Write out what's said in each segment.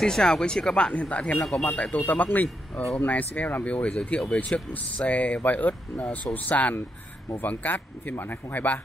Xin chào quý anh chị các bạn, hiện tại thì em đang có mặt tại Toyota Bắc Ninh. Ờ, Hôm nay xin phép làm video để giới thiệu về chiếc xe Vios ờ, số sàn màu vàng cát phiên bản 2023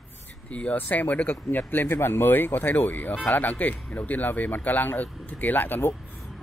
Thì uh, xe mới được cập nhật lên phiên bản mới có thay đổi uh, khá là đáng kể. Đầu tiên là về mặt ca lăng đã thiết kế lại toàn bộ.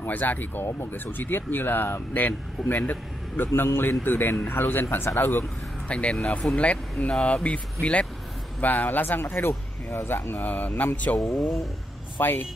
Ngoài ra thì có một cái số chi tiết như là đèn, cụm nén được được nâng lên từ đèn halogen phản xạ đa hướng thành đèn full led, uh, bi led và la răng đã thay đổi uh, dạng uh, 5 chấu phay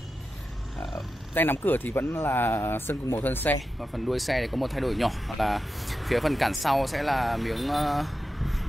uh, tay nắm cửa thì vẫn là sơn cùng màu thân xe. Và phần đuôi xe thì có một thay đổi nhỏ là phía phần cản sau sẽ là miếng ờ,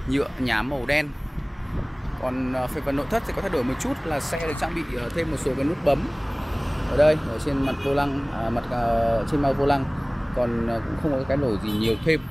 nhựa nhám màu đen. Còn ờ, về phần nội thất thì có thay đổi một chút là xe được trang bị ờ, thêm một số cái nút bấm ở đây ở trên mặt vô lăng à, mặt uh, trên bao vô lăng. Còn cũng không có cái nổi gì nhiều thêm.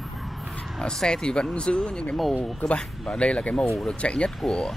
À, xe thì vẫn giữ những cái màu cơ bản và đây là cái màu được chạy nhất của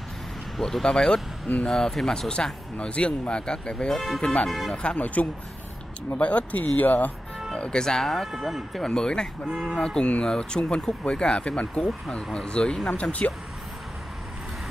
của Toyota Vios. Ừ, ờ, phiên bản số sàn nói riêng và các cái Vios phiên bản khác nói chung. Vios thì ờ, ờ, cái giá của phiên bản, mới này vẫn cùng chung phân khúc với cả phiên bản cũ khoảng dưới 500 triệu.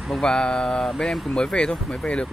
Vâng và bên em cũng mới về thôi mới về được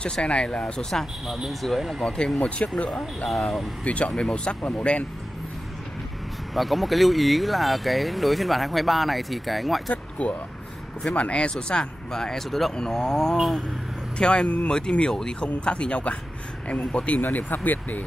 chiếc xe này là số sàn và bên dưới là có thêm một chiếc nữa là tùy chọn về màu sắc là màu đen. Và có một cái lưu ý là cái đối với phiên bản 2023 này thì cái ngoại thất của của phiên bản E số sàn và E số tự động nó theo em mới tìm hiểu thì không khác gì nhau cả. Em cũng có tìm ra điểm khác biệt để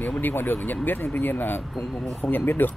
nếu mà đi ngoài đường nhận biết nhưng tuy nhiên là cũng, cũng không nhận biết được.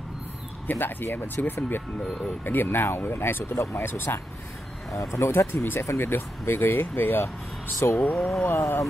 Hiện tại thì em vẫn chưa biết phân biệt ở, ở cái điểm nào với E số tự động và E số sàn. Ờ, à, phần nội thất thì mình sẽ phân biệt được về ghế về uh, số uh,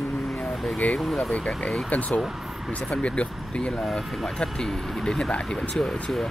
về ghế cũng như là về cái, cái cần số mình sẽ phân biệt được. Tuy nhiên là về ngoại thất thì đến hiện tại thì vẫn chưa chưa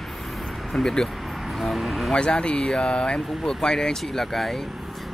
phân biệt được. À, ngoài ra thì uh, em cũng vừa quay đây anh chị là cái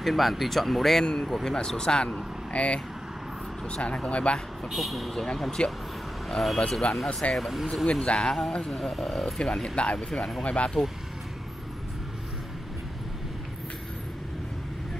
phiên bản tùy chọn màu đen của phiên bản số sàn E số sàn 2023 phân khúc dưới 500 triệu. À, và dự đoán là xe vẫn giữ nguyên giá uh, phiên bản hiện tại với phiên bản 2023 thôi.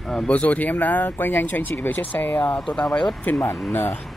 À, vừa rồi thì em đã quay nhanh cho anh chị về chiếc xe uh, Toyota Vios phiên bản uh,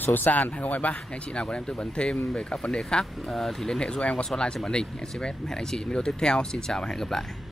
số sàn 2023 anh chị nào còn em tư vấn thêm về các vấn đề khác ờ, thì liên hệ giúp em qua số line trên màn hình. Em xin phép hẹn anh chị video tiếp theo. Xin chào và hẹn gặp lại.